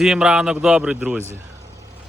Всім ранок добрий, друзі.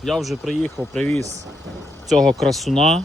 Я вже приїхав, привіз цього красуна.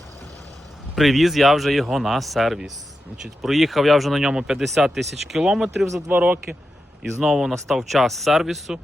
Привіз я вже його на сервіс. Значить, проїхав я вже на ньому 50 тисяч кілометрів за 2 роки. І знову настав час сервісу.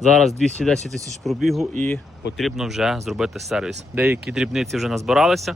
Зараз 210 тисяч пробігу і потрібно вже зробити сервіс. Деякі дрібниці вже назбиралися,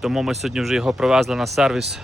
тому ми сьогодні вже його привезли на сервіс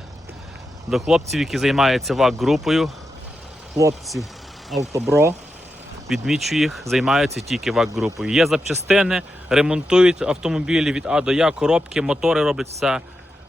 до хлопців, які займаються ВАК-групою. Хлопці Автобро відмічу їх, займаються тільки ВАК-групою. Є запчастини, ремонтують автомобілі від А до Я, коробки, мотори роблять все,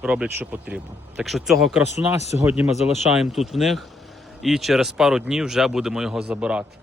роблять, що потрібно. Так що цього красуна сьогодні ми залишаємо тут в них і через пару днів вже будемо його забирати.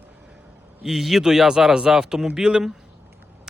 І їду я зараз за автомобілем.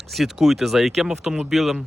Слідкуйте за яким автомобілем.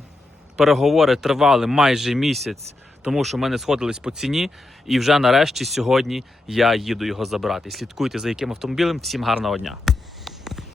Переговори тривали майже місяць, тому що ми не сходились по ціні. І вже нарешті сьогодні я їду його забрати. Слідкуйте за яким автомобілем. Всім гарного дня!